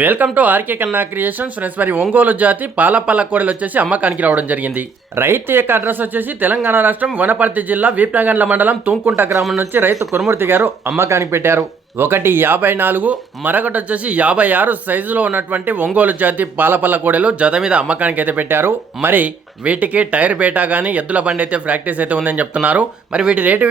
Welcome to RK Kanna creations. Friends మరి ఒంగోలు జాతి పాలపల్ల కోడలు వచ్చేసి అమ్మకానికి రావడం జరిగింది. రైతు యొక్క అడ్రస్ వచ్చేసి తెలంగాణ రాష్ట్రం వనపర్తి జిల్లా వీప్నగండ్ల మండలం తుంకుంట గ్రామం నుంచి రైతు కురుమూర్తి గారు అమ్మకానికి పెట్టారు. ఒకటి యాభై నాలుగు మరొకటి వచ్చేసి యాభై ఆరు సైజులో ఉన్నటువంటి ఒంగోలు జాతి పాలపల్ల కోడెలు జత మీద అమ్మకానికి అయితే పెట్టారు. మరి వీటికి టైర్ బేటా కానీ ఎద్దుల బండి అయితే ప్రాక్టీస్ అయితే ఉందని చెప్తున్నారు. మరి వీటి రేటు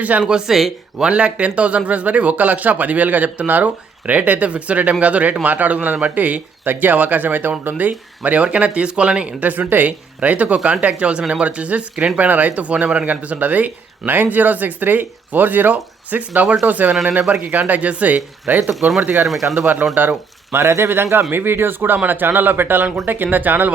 విషయానికి వస్తే one lakh ten thousand friends మరి ఒక లక్ష పదివేలుగా చెప్తున్నారు. రేట్ అయితే ఫిక్స్డ్ రేట్ ఏం కాదు రేటు మాట్లాడుకున్నదాన్ని బట్టి తగ్గే అవకాశం అయితే ఉంటుంది. మరి ఎవరికైనా తీసుకోవాలని ఇంట్రెస్ట్ ఉంటే రైతుకు కాంటాక్ట్ చేయాల్సిన నెంబర్ వచ్చేసి స్క్రీన్ పైన రైతు ఫోన్ నెంబర్ అని కనిపిస్తుంటుంది. Nine zero six three four zero six double two seven అనే నెంబర్కి కాంటాక్ట్ చేసి రైతు కురుమూర్తి గారు మీకు అందుబాటులో ఉంటారు. మరి అదే విధంగా మీ వీడియోస్ కూడా మన ఛానల్లో పెట్టాలనుకుంటే కింద ఛానల్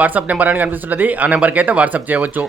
వాట్సాప్ నెంబర్ అని కనిపిస్తుంది ఆ నెంబర్కి అయితే వాట్సాప్ చేయవచ్చు.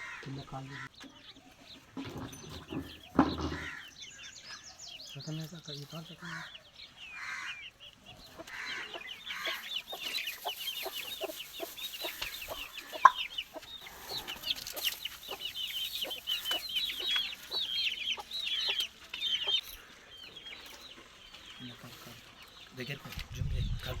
దగ్గరికి జూమ్ చేయి కాదు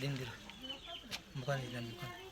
దీని ముఖాన్ని దాని ముఖాన్ని